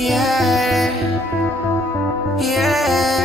Yeah, yeah.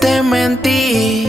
Te mentí,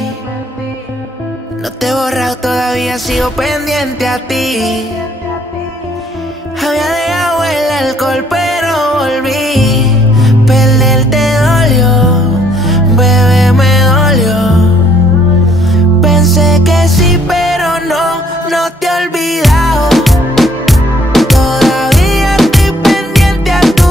no te he borrado todavía, sigo pendiente a ti. Había dejado el alcohol, pero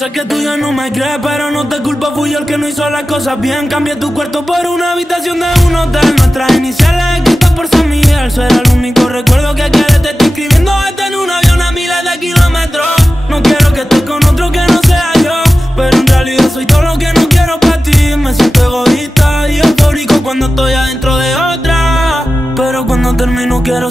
sé que tú ya no me crees, pero no te culpo, fui yo el que no hizo las cosas bien. Cambié tu cuarto por una habitación de un hotel. Nuestras iniciales escritas por San Miguel. Eso el único recuerdo que quedé. Te estoy escribiendo este en un avión a miles de kilómetros. No quiero que estés con otro que no sea yo. Pero en realidad soy todo lo que no quiero para ti. Me siento egoísta y eufórico cuando estoy adentro de otra. Pero cuando termino quiero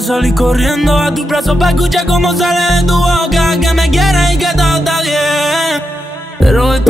salir corriendo a tu brazo para escuchar cómo sale de tu boca. Que me quieres y que bien.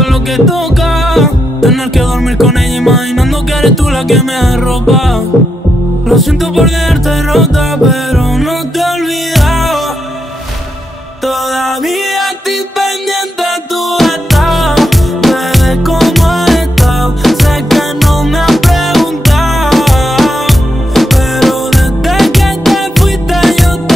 Es lo que toca Tener que dormir con ella imaginando que eres tú la que me arropa Lo siento por dejarte rota, pero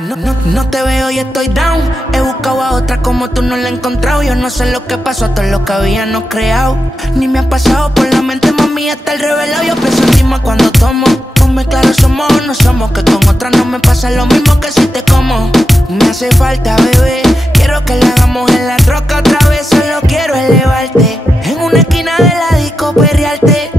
No, no, no, te veo y estoy down. He buscado a otra como tú no la he encontrado. Yo no sé lo que pasó, todo lo que habíamos creado. Ni me ha pasado por la mente, mami, está el revelado. Yo pienso en ti más cuando tomo. Ponme claro, somos o no somos. Que con otra no me pasa lo mismo que si te como. Me hace falta, bebé. Quiero que la hagamos en la troca otra vez. Solo quiero elevarte. En una esquina de la disco, perrearte.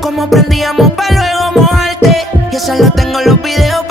Como prendíamos pa' luego mojarte. Y eso lo tengo en los videos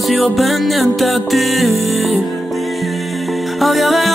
sigo pendiente a ti. Había